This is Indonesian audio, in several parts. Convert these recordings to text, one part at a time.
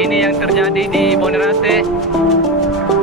ini yang terjadi di Bonerate,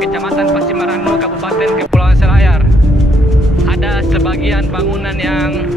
Kecamatan Pasimarano, Kabupaten Kepulauan Selayar. Ada sebagian bangunan yang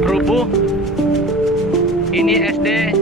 rubuh. Ini SD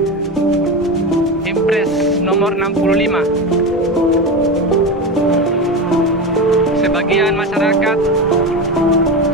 Impres nomor 65. Sebagian masyarakat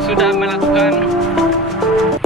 sudah melakukan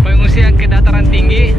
pengungsian ke dataran tinggi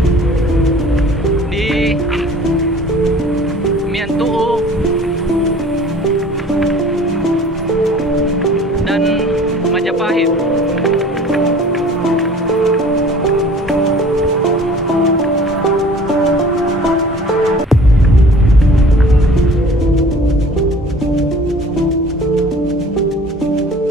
you.